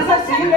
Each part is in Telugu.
సార్ సీన్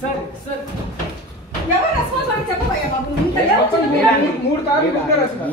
సార్ సార్ ఎవరు రెస్పాన్సిబిలిటీ ఇంత మొత్తం లేవచ్చు మీరు మూడు- మూడు కార్లు గుద్దారు అసలు.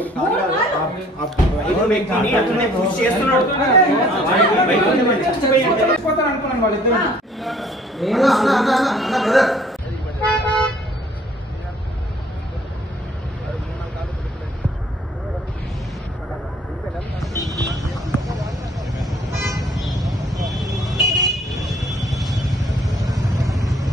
చచ్చిపోతారు అనుకున్నాను వాళ్ళిద్దరు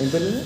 ఏం పేరు మీది?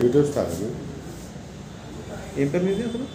వీడియో స్టార్ అది ఏం పేరు మీది అసలు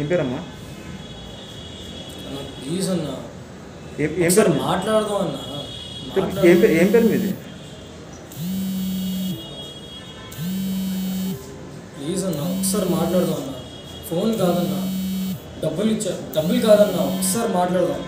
ఏం పేరమ్మా ప్లీజ్ అన్న ఏం పేరు మాట్లాడదాం అన్న ఏం పేరు ఏం పేరు మీది? ప్లీజ్ అన్న ఒకసారి మాట్లాడదాం అన్న ఫోన్ కాదన్న. డబ్బులు ఇచ్చా డబ్బులు కాదన్న ఒకసారి మాట్లాడదాం.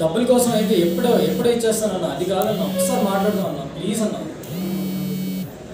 డబ్బుల కోసం అయితే ఎప్పుడో ఎప్పుడో ఇచ్చేస్తానన్న? అది కాదన్న ఒకసారి మాట్లాడదాం అన్న ప్లీజ్ అన్న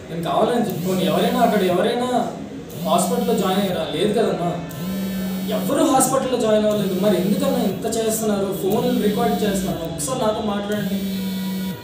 నేను కావాలని చెప్పుకొని ఎవరైనా అక్కడ ఎవరైనా హాస్పిటల్లో జాయిన్ అయ్యారా? లేదు కదన్నా. ఎవరు హాస్పిటల్లో జాయిన్ అవ్వలేదు. మరి ఎందుకన్నా ఇంత చేస్తున్నారు? ఫోన్లు రికార్డ్ చేస్తున్నారు. ఒకసారి నాతో మాట్లాడండి.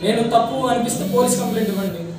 నేను తప్పు అనిపిస్తే పోలీస్ కంప్లైంట్ ఇవ్వండి.